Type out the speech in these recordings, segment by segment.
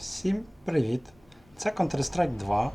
Всім привіт! Це Counter-Strike 2.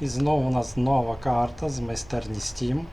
І знову у нас нова карта з майстерні Steam.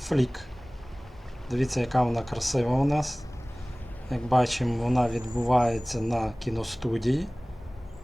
Флік. Дивіться, яка вона красива у нас. Як бачимо, вона відбувається на кіностудії.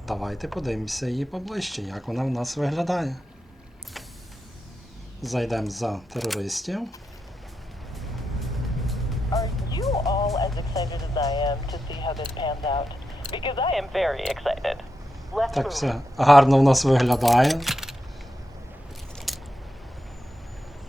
Давайте подивимося її поближче, як вона в нас виглядає. Зайдемо за терористів. Are you all as excited as I am to see how this pans out? Так, все гарно в нас виглядає.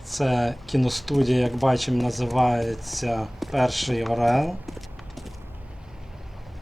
Це кіностудія, як бачимо, називається Перший Орел.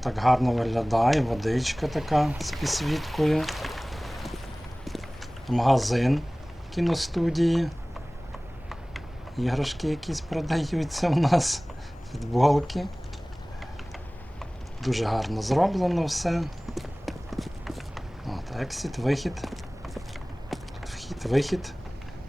Так гарно виглядає, водичка така з підсвіткою. Магазин кіностудії. Іграшки якісь продаються у нас. Футболки. Дуже гарно зроблено все. От, exit, вихід. Вхід, вихід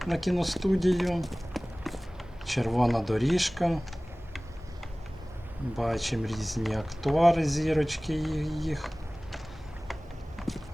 на кіностудію. Червона доріжка. Бачимо різні актори, зірочки їх.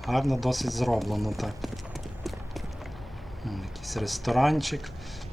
Гарно досить зроблено так. Якийсь ресторанчик.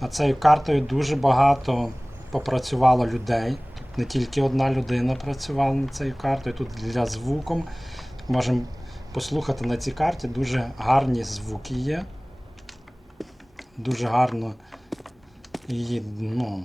Над цією картою дуже багато попрацювало людей. Не тільки одна людина працювала над цією картою, тут для звуком. Можемо послухати на цій карті дуже гарні звуки є. Дуже гарно її ну,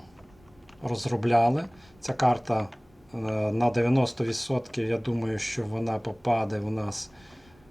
розробляли. Ця карта е, на 90% я думаю, що вона попаде в нас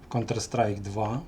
в Counter-Strike 2.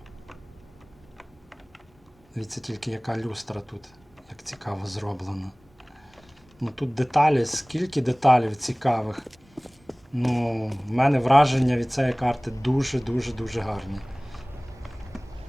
Дивіться тільки яка люстра тут, як цікаво зроблена. Ну тут деталі, скільки деталів цікавих. Ну, в мене враження від цієї карти дуже-дуже-дуже гарні.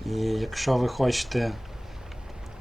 І якщо ви хочете,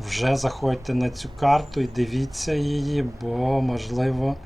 вже заходьте на цю карту і дивіться її, бо можливо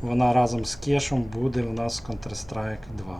вона разом з кешем буде у нас Counter-Strike 2.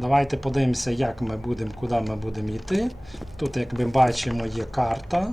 Давайте подивимося, як ми будемо, куди ми будемо йти. Тут, як ми бачимо, є карта.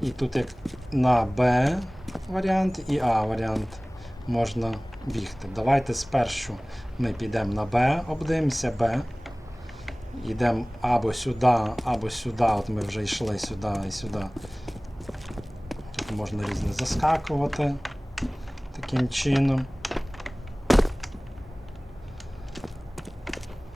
І тут як на Б варіант і А варіант можна бігти. Давайте спершу ми підемо на Б, обдивимося Б. Йдемо або сюди, або сюди. От ми вже йшли сюди і сюди. Тут можна різне заскакувати таким чином.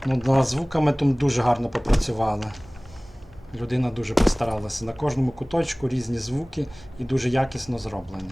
Ну, над звуками тут дуже гарно попрацювали. Людина дуже постаралася. На кожному куточку різні звуки і дуже якісно зроблені.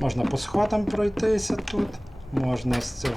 Можна по сходам пройтися тут, можна з цього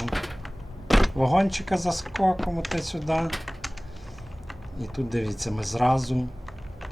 вагончика заскокувати сюди. І тут дивіться, ми зразу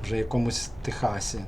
вже якомусь Техасі.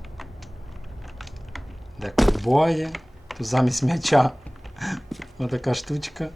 Де ковбої, тут замість м'яча. Отака штучка.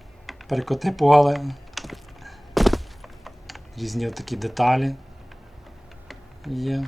Перекоти поле. Різні такі деталі є.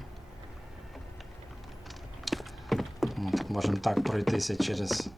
Можемо так пройтися через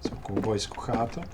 цю ковбойську хату.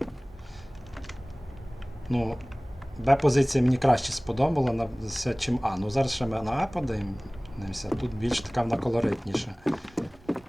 Ну, Б-позиція мені краще сподобалася, чим А. Ну зараз ще ми на А подивимося. Тут більш така вона колоритніша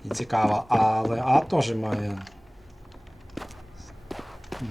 і цікава. Але А теж має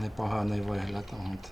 непоганий вигляд. От.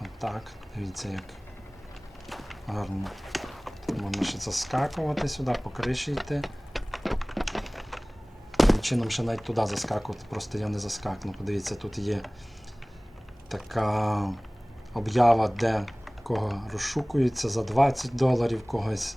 От так. Дивіться як гарно. Можна ще заскакувати сюди, по криші йти. Таким чином ще навіть туди заскакувати, просто я не заскакну. Подивіться, тут є така об'ява, де кого розшукується за 20 доларів, когось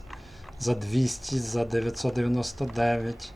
за 200, за 999.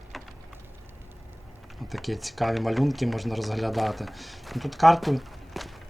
Такі цікаві малюнки можна розглядати. Ну, Тут карту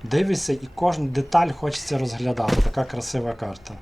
дивишся і кожну деталь хочеться розглядати. Така красива карта.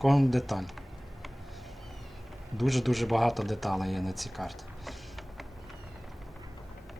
Кожну деталь. Дуже-дуже багато деталей є на цій карті.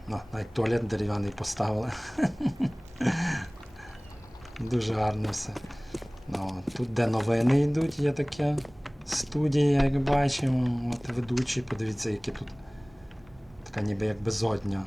Ну, навіть туалет дерев'яний поставили. Дуже гарно все. Ну, тут де новини йдуть, є таке студія, як бачимо. От ведучий, подивіться, яке тут така ніби як безодня.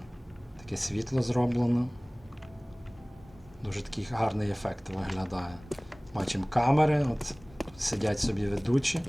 Таке світло зроблено. Дуже такий гарний ефект виглядає. Бачимо камери, от сидять собі ведучі.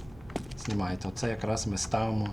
Знімаєте. Оце якраз ми ставимо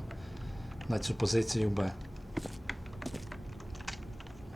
на цю позицію Б.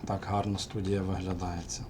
Так гарно студія виглядається.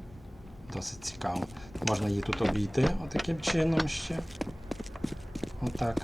Досить цікаво. Можна її тут обійти отаким чином ще. Отак.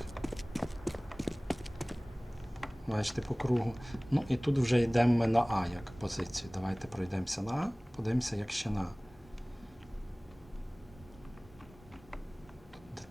Бачите, по кругу. Ну і тут вже йдемо ми на А як позицію. Давайте пройдемося на А, подивимося, як ще на А.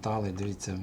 деталі, дивіться,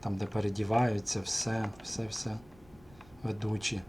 там, де передіваються, все, все, все. Ведучі,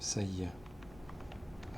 все є.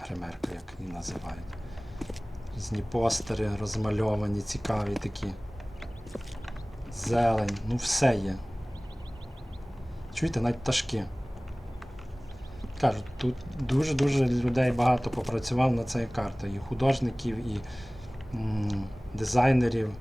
Гримерка, як її називають. Різні постери розмальовані, цікаві такі. Зелень, ну все є. Чуєте, навіть пташки. Кажуть, тут дуже-дуже людей багато попрацювало над цією картою. І художників, і м, дизайнерів,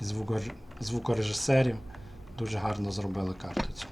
і звукор- звукорежисерів. Дуже гарно зробили карту цю.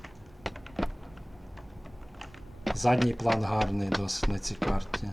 Задній план гарний досить на цій карті.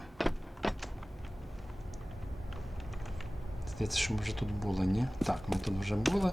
Здається, що ми вже тут були, ні? Так, ми тут вже були.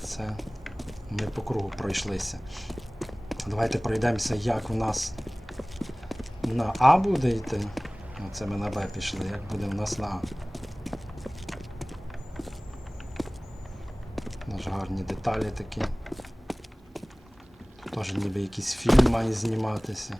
Це ми по кругу пройшлися. Давайте пройдемося, як у нас на А буде йти. Оце ми на Б пішли, як буде у нас на А. Дуже гарні деталі такі. Тут теж ніби якийсь фільм має зніматися.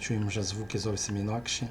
Чуємо вже звуки зовсім інакші.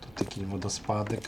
Тут такий водоспадик.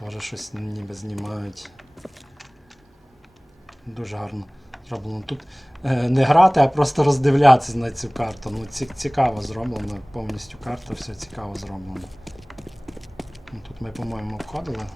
Теж щось ніби знімають. Дуже гарно зроблено. Тут е, не грати, а просто роздивлятися на цю карту. Ну, ці, цікаво зроблено, повністю карта, все цікаво зроблено. Ну, тут ми, по-моєму, обходили.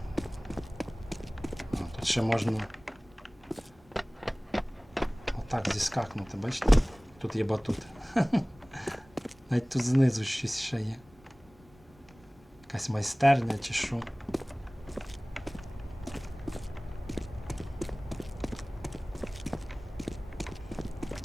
Ще можна отак зіскакнути, бачите? Тут є батут. Навіть тут знизу щось ще є. Якась майстерня чи що.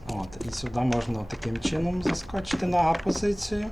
От, і сюди можна таким чином заскочити на А позицію.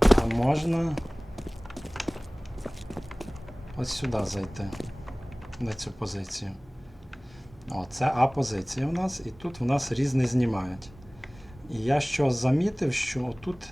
А можна ось сюди зайти. На цю позицію. О, це А позиція у нас, і тут у нас різне знімають. І я що замітив, що тут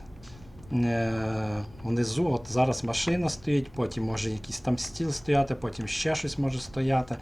е, внизу, от зараз машина стоїть, потім може якийсь там стіл стояти, потім ще щось може стояти.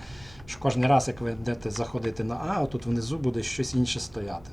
Що кожен раз, як ви йдете заходити на А, отут внизу буде щось інше стояти.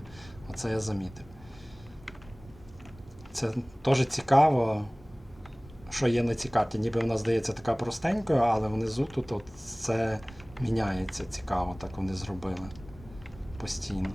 Оце я замітив. Це теж цікаво, що є на цій карті. Ніби вона здається така простенькою, але внизу тут от це міняється цікаво, так вони зробили постійно.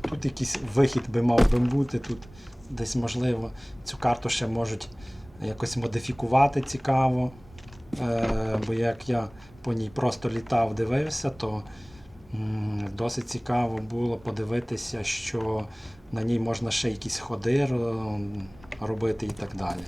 Тут якийсь вихід би мав би бути, тут десь можливо цю карту ще можуть якось модифікувати цікаво. Е, бо як я по ній просто літав, дивився, то м, досить цікаво було подивитися, що на ній можна ще якісь ходи робити і так далі.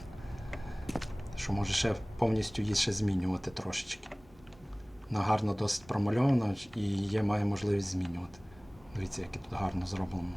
Що може ще повністю її ще змінювати трошечки. Вона гарно досить промальована і є має можливість змінювати. Дивіться, яке тут гарно зроблено.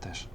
Теж.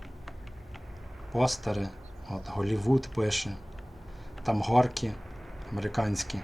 Постери. От Голівуд пише. Там горки американські.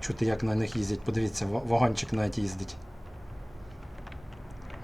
Чути, як на них їздять. Подивіться, вагончик навіть їздить.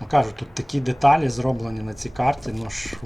Ну кажу, тут такі деталі зроблені на цій карті, ну що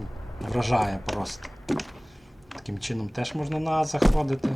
вражає просто. Таким чином теж можна на заходити.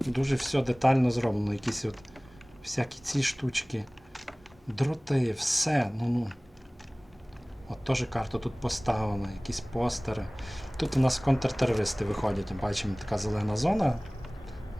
Дуже все детально зроблено. Якісь от всякі ці штучки. Дроти, все. Ну, ну. От теж карта тут поставлена, якісь постери. Тут у нас контртерористи виходять, бачимо така зелена зона.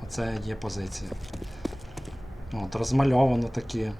Оце є позиція. От, розмальовано такі.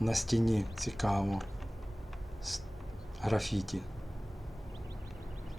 На стіні цікаво. Графіті.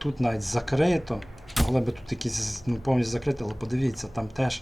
Тут навіть закрито. Могли би тут якісь ну, повністю закрити, але подивіться, там теж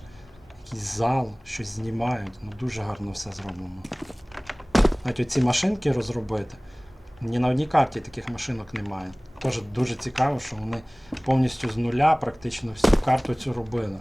якийсь зал, щось знімають. Ну дуже гарно все зроблено. Навіть оці машинки розробити. Ні на одній карті таких машинок немає. Теж дуже цікаво, що вони повністю з нуля практично всю карту цю робили.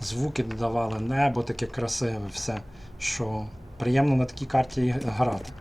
Звуки додавали, небо таке красиве, все. Що приємно на такій карті грати.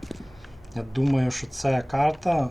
Я думаю, що ця карта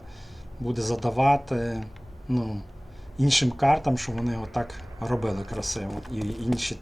буде задавати ну, іншим картам, що вони отак робили красиво. І інші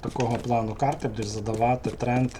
такого плану карти будуть задавати тренд,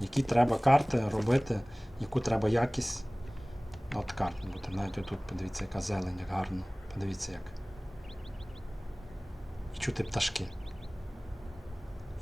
які треба карти робити, яку треба якість От карт бути. Навіть отут подивіться, яка зелень, як гарно. Подивіться як. І чути пташки.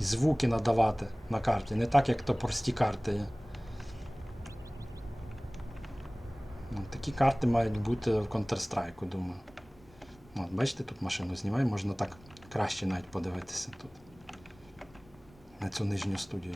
І звуки надавати на карті. Не так, як то прості карти є. Ну, такі карти мають бути в Counter-Strike, думаю. От, бачите, тут машину знімаю, можна так краще навіть подивитися тут. На цю нижню студію.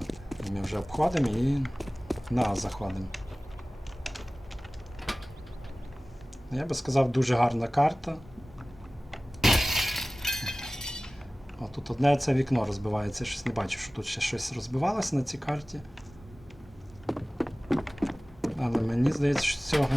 От, ми вже обходимо і на заходимо. Я би сказав, дуже гарна карта. О, тут одне це вікно розбивається, щось не бачу, що тут ще щось розбивалося на цій карті. Але мені здається, що цього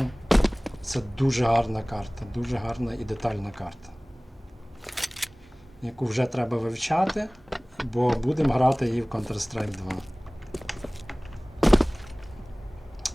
це дуже гарна карта, дуже гарна і детальна карта. Яку вже треба вивчати, бо будемо грати її в Counter-Strike 2.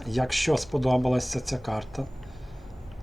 Якщо сподобалася ця карта,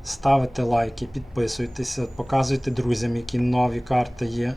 ставите лайки, підписуйтеся, показуйте друзям, які нові карти є.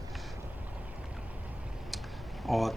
От.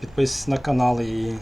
Підписуйтесь на канал і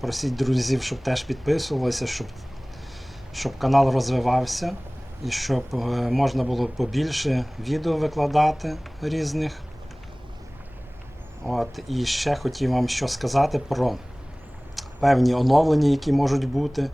просіть друзів, щоб теж підписувалися, щоб, щоб канал розвивався і щоб е, можна було побільше відео викладати різних. От, і ще хотів вам що сказати про певні оновлення, які можуть бути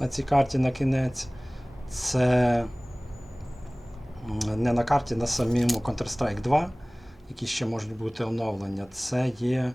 на цій карті на кінець. Це не на карті, на самому Counter-Strike 2, які ще можуть бути оновлення. Це є,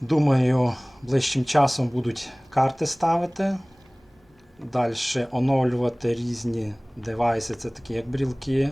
думаю, ближчим часом будуть карти ставити. Далі оновлювати різні девайси, це такі як брілки.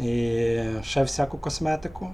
І ще всяку косметику.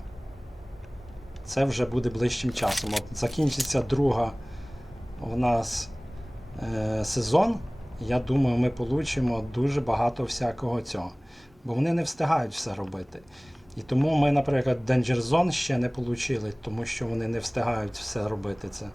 Це вже буде ближчим часом. От закінчиться друга у нас е, сезон. Я думаю, ми получимо дуже багато всякого цього. Бо вони не встигають все робити. І тому ми, наприклад, Danger Zone ще не отримали, тому що вони не встигають все робити це.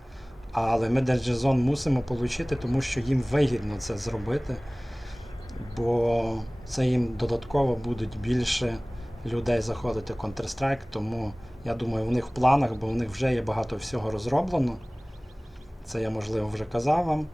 Але ми Danger Zone мусимо отримати, тому що їм вигідно це зробити. Бо це їм додатково будуть більше людей заходити в Counter-Strike, тому я думаю, у них в планах, бо у них вже є багато всього розроблено. Це я, можливо, вже казав вам.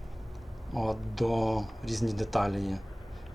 От, до різні деталі є.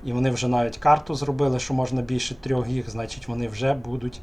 І вони вже навіть карту зробили, що можна більше трьох гіг, значить вони вже будуть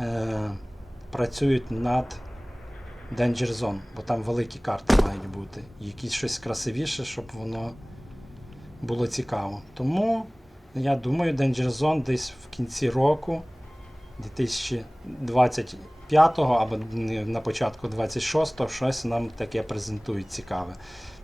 е, працюють над Danger Zone, бо там великі карти мають бути. Якісь щось красивіше, щоб воно було цікаво. Тому я думаю, Danger Zone десь в кінці року 2025 або на початку 26-го щось нам таке презентують цікаве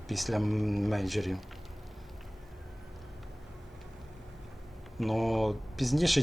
після м- мейджорів. Ну, пізніше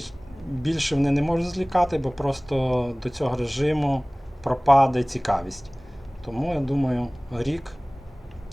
більше вони не можуть злікати, бо просто до цього режиму пропаде цікавість. Тому я думаю, рік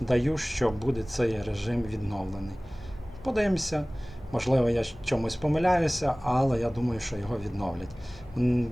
даю, що буде цей режим відновлений. Подивимося, можливо, я чомусь помиляюся, але я думаю, що його відновлять.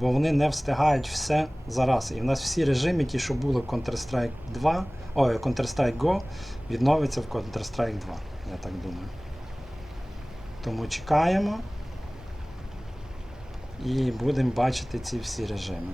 Бо вони не встигають все зараз. І в нас всі режими, ті, що були в Counter-Strike 2, ой, Counter-Strike Go, відновляться в Counter-Strike 2, я так думаю. Тому чекаємо і будемо бачити ці всі режими.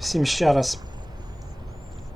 Всім ще раз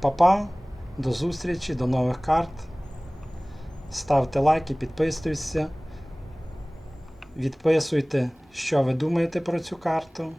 папа, до зустрічі, до нових карт. Ставте лайки, підписуйтесь. Відписуйте, що ви думаєте про цю карту.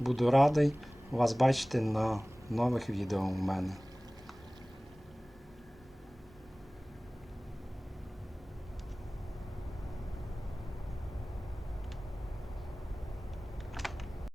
Буду радий вас бачити на нових відео у мене.